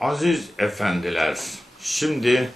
Aziz efendiler, şimdi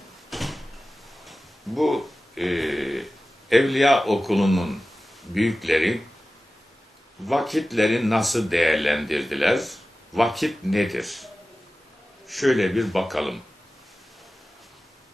bu e, Evliya Okulu'nun büyükleri vakitleri nasıl değerlendirdiler? Vakit nedir? Şöyle bir bakalım.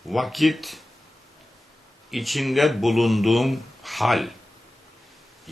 Vakit içinde bulunduğum hal,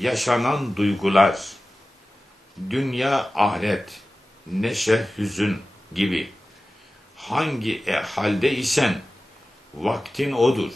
yaşanan duygular, dünya, ahiret, neşe, hüzün gibi hangi e, halde isen vaktin odur.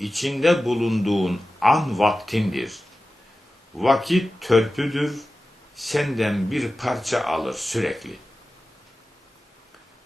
İçinde bulunduğun an vaktindir. Vakit törpüdür, senden bir parça alır sürekli.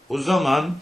O zaman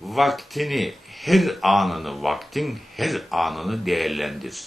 vaktini, her anını, vaktin her anını değerlendir.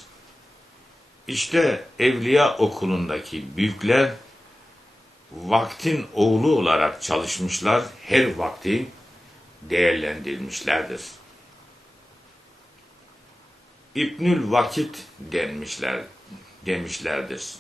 İşte Evliya Okulu'ndaki büyükler vaktin oğlu olarak çalışmışlar, her vakti değerlendirmişlerdir. İbnül Vakit denmişler, demişlerdir.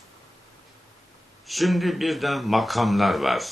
Şimdi bir de makamlar var.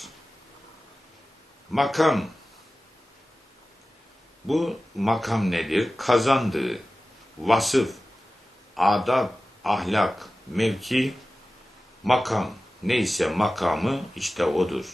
Makam, bu makam nedir? Kazandığı vasıf, adab, ahlak, mevki, makam neyse makamı işte odur.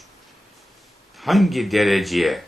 Hangi dereceye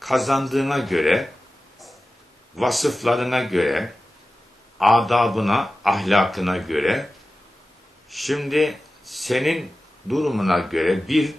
kazandığına göre, vasıflarına göre, adabına, ahlakına göre, şimdi senin durumuna göre bir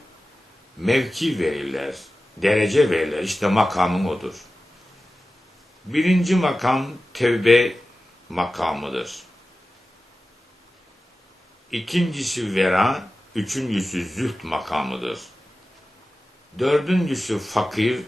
mevki verirler, derece verirler. İşte makamın odur. Birinci makam tevbe makamıdır. İkincisi vera, üçüncüsü züht makamıdır. Dördüncüsü fakir,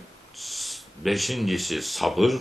beşincisi sabır,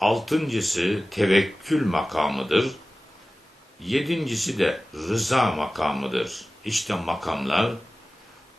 altıncısı tevekkül makamıdır. Yedincisi de rıza makamıdır. İşte makamlar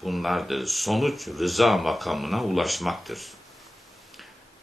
bunlardır. Sonuç rıza makamına ulaşmaktır.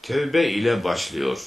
Tevbe ile başlıyor.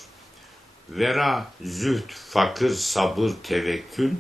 Vera, züht, fakir, sabır, tevekkül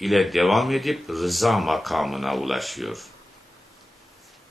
ile devam edip rıza makamına ulaşıyor.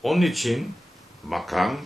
Onun için makam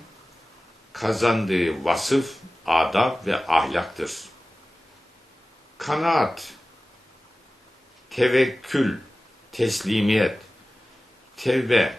kazandığı vasıf, adab ve ahlaktır. Kanaat, tevekkül, teslimiyet, tevbe,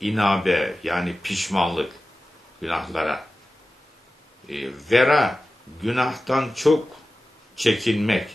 inabe yani pişmanlık günahlara, e, vera, günahtan çok çekinmek,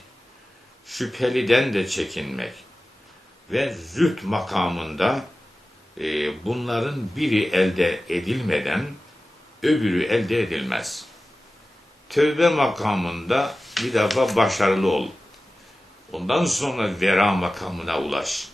şüpheliden de çekinmek ve züht makamında e, bunların biri elde edilmeden öbürü elde edilmez. Tövbe makamında bir defa başarılı ol. Ondan sonra vera makamına ulaş.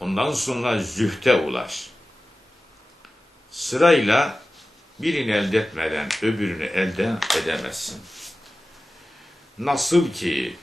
Ondan sonra zühte ulaş. Sırayla birini elde etmeden öbürünü elde edemezsin. Nasıl ki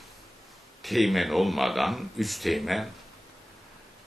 teğmen olmadan üst teğmen,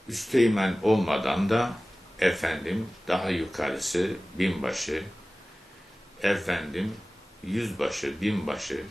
üst teğmen olmadan da efendim daha yukarısı binbaşı, efendim yüzbaşı, binbaşı,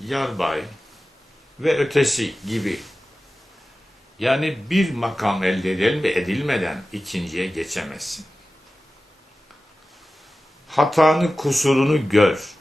yarbay ve ötesi gibi. Yani bir makam elde edelim edilmeden ikinciye geçemezsin. Hatanı, kusurunu gör.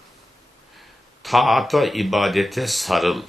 Taata, ibadete sarıl.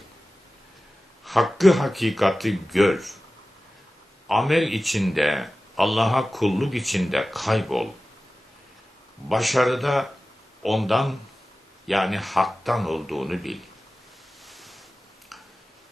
Hakkı, hakikati gör. Amel içinde, Allah'a kulluk içinde kaybol. Başarıda ondan yani haktan olduğunu bil.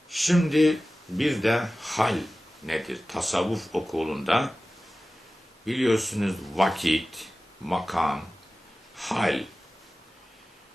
Şimdi bir de hal nedir? Tasavvuf okulunda biliyorsunuz vakit, makam, hal.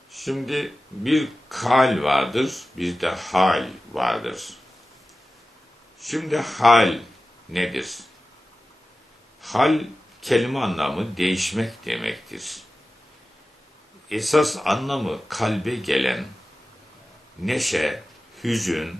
Şimdi bir kal vardır, bir de hal vardır. Şimdi hal nedir? Hal kelime anlamı değişmek demektir. Esas anlamı kalbe gelen neşe, hüzün,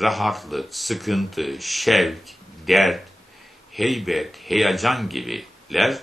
rahatlık, sıkıntı, şevk, dert, heybet, heyecan gibiler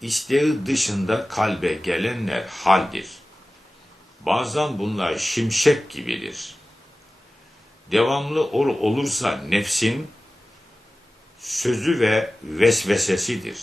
isteği dışında kalbe gelenler haldir. Bazen bunlar şimşek gibidir. Devamlı ol olursa nefsin sözü ve vesvesesidir.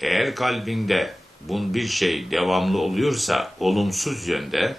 Eğer kalbinde bun bir şey devamlı oluyorsa olumsuz yönde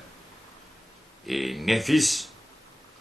e, nefis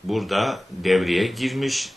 burada devreye girmiş.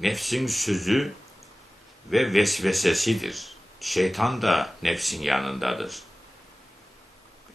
Nefsin sözü ve vesvesesidir. Şeytan da nefsin yanındadır.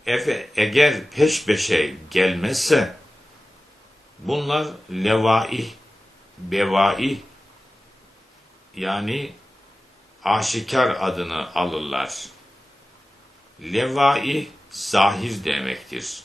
Efe, eğer peş peşe gelmezse bunlar levaih, bevaih yani aşikar adını alırlar. Levaih zahir demektir.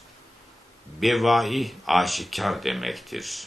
Bevaih aşikar demektir.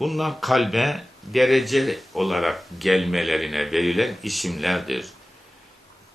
Bunlar kalbe derece olarak gelmelerine verilen isimlerdir.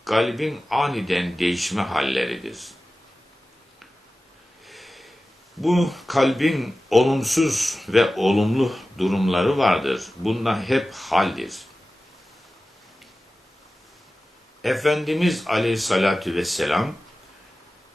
Kalbin aniden değişme halleridir. Bu kalbin olumsuz ve olumlu durumları vardır. Bunlar hep haldir. Efendimiz Aleyhisselatü Vesselam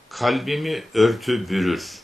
kalbimi örtü bürür.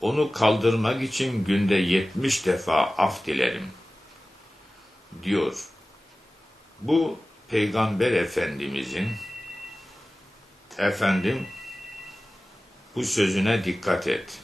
Onu kaldırmak için günde yetmiş defa af dilerim diyor. Bu Peygamber Efendimizin efendim bu sözüne dikkat et.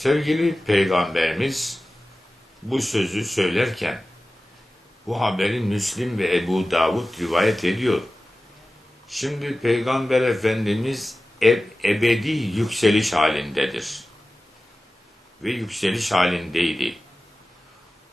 Sevgili Peygamberimiz bu sözü söylerken bu haberi Müslim ve Ebu Davud rivayet ediyor. Şimdi Peygamber Efendimiz eb ebedi yükseliş halindedir. Ve yükseliş halindeydi.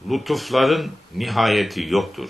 Lütufların nihayeti yoktur.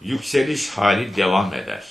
Yükseliş hali devam eder.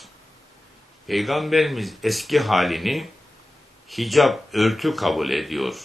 Peygamberimiz eski halini hicap, örtü kabul ediyor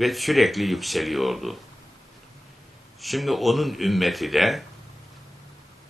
ve sürekli yükseliyordu. Şimdi onun ümmeti de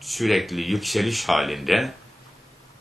sürekli yükseliş halinde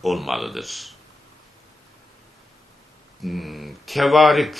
olmalıdır. Hmm, tevarik,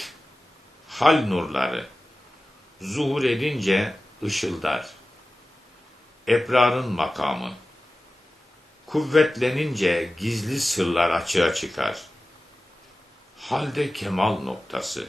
hal nurları zuhur edince ışıldar. Ebrarın makamı. Kuvvetlenince gizli sırlar açığa çıkar. Halde kemal noktası.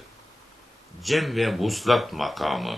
Cem ve vuslat makamı.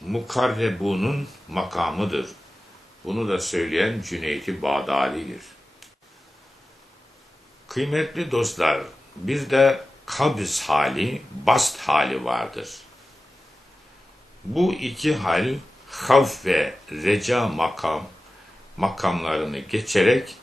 Mukarrebunun makamıdır. Bunu da söyleyen Cüneyt-i Bağdali'dir. Kıymetli dostlar, bir de kabz hali, bast hali vardır. Bu iki hal havf ve reca makam makamlarını geçerek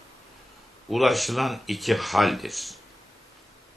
ulaşılan iki haldir.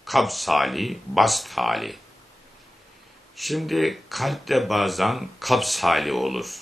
Kabz hali, bast hali. Şimdi kalpte bazen kabz hali olur.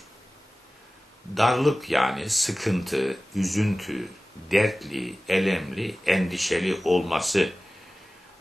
Darlık yani sıkıntı, üzüntü, dertli, elemli, endişeli olması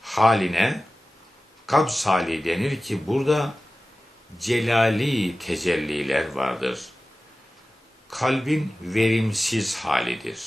haline kabz hali denir ki burada celali tecelliler vardır. Kalbin verimsiz halidir.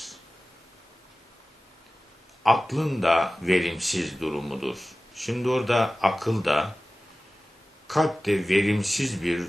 Aklın da verimsiz durumudur. Şimdi orada akıl da kalp de verimsiz bir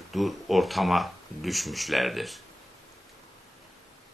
ortama düşmüşlerdir.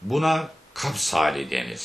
Buna kaps hali denir.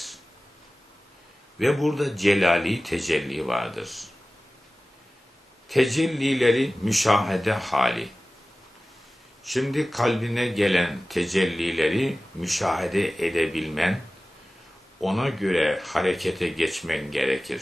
Ve burada celali tecelli vardır. Tecellileri müşahede hali. Şimdi kalbine gelen tecellileri müşahede edebilmen, ona göre harekete geçmen gerekir.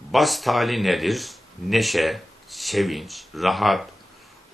Bast hali nedir? Neşe, sevinç, rahat,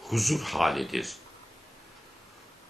huzur halidir.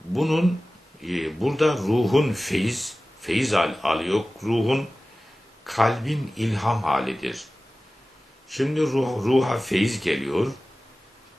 Bunun e, burada ruhun feyiz, feyiz al, alıyor. Ruhun kalbin ilham halidir. Şimdi ruh, ruha feyiz geliyor,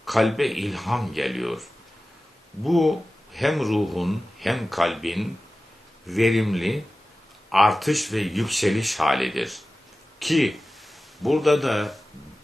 kalbe ilham geliyor. Bu hem ruhun hem kalbin verimli artış ve yükseliş halidir. Ki burada da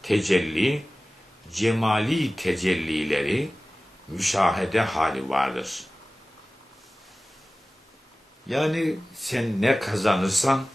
tecelli, cemali tecellileri müşahede hali vardır. Yani sen ne kazanırsan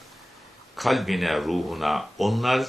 kalbine, ruhuna onlar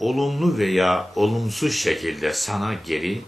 olumlu veya olumsuz şekilde sana geri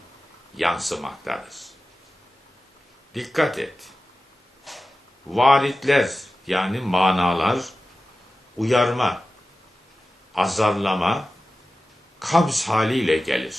yansımaktadır. Dikkat et. Varitler yani manalar uyarma, azarlama, kabz haliyle gelir.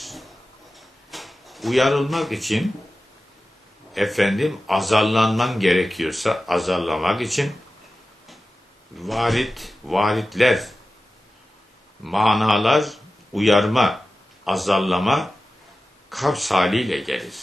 Uyarılmak için efendim azarlanman gerekiyorsa azarlamak için varit, varitler, manalar, uyarma, azarlama kaps haliyle gelir.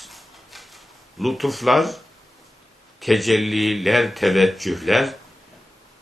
Lütuflar, tecelliler, teveccühler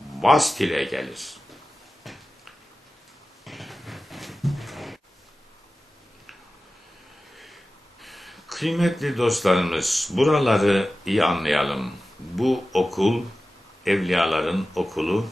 bast ile gelir. Kıymetli dostlarımız, buraları iyi anlayalım. Bu okul, evliyaların okulu,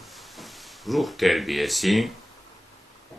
ruh terbiyesi,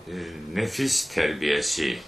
e, nefis terbiyesi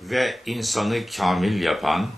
ve insanı kamil yapan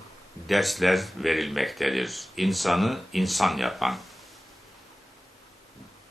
dersler verilmektedir. İnsanı insan yapan.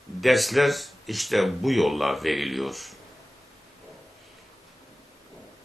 Dersler işte bu yolla veriliyor.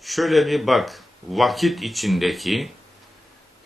Şöyle bir bak, vakit içindeki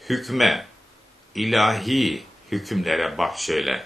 hükme, ilahi hükümlere bak şöyle.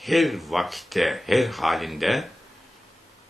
Her vakitte, her halinde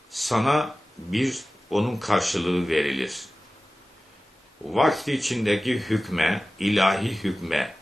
sana bir onun karşılığı verilir. Vakti içindeki hükme, ilahi hükme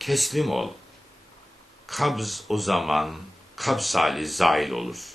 teslim ol. Kabz o zaman kabz hali zail olur.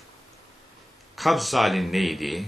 Kabz hali neydi?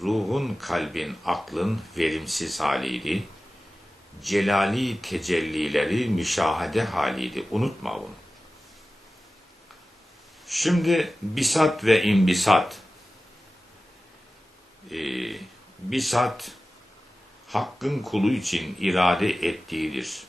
Ruhun, kalbin, aklın verimsiz haliydi. Celali tecellileri müşahede haliydi. Unutma bunu. Şimdi bisat ve imbisat. Ee, bisat hakkın kulu için irade ettiğidir.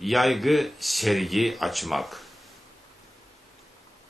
Yaygı, sergi açmak.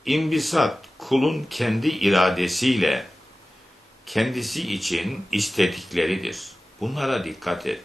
İmbisat kulun kendi iradesiyle kendisi için istedikleridir. Bunlara dikkat et.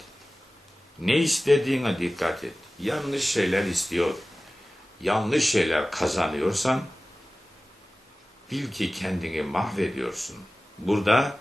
Ne istediğine dikkat et. Yanlış şeyler istiyor. Yanlış şeyler kazanıyorsan bil ki kendini mahvediyorsun. Burada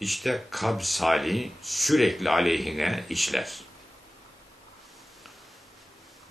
işte kabz hali sürekli aleyhine işler.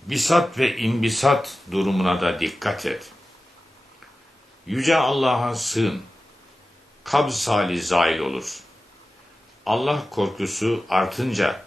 Bisat ve imbisat durumuna da dikkat et. Yüce Allah'a sığın kabz hali zail olur. Allah korkusu artınca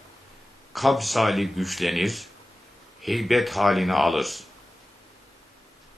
kabz hali güçlenir, heybet halini alır.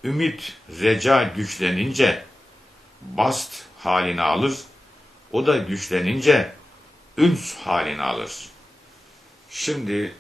Ümit, reca güçlenince bast halini alır, o da güçlenince üns halini alır. Şimdi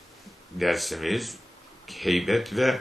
dersimiz heybet ve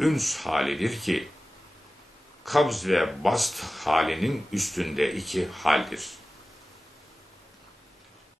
üns halidir ki kabz ve bast halinin üstünde iki haldir.